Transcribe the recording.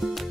Bye.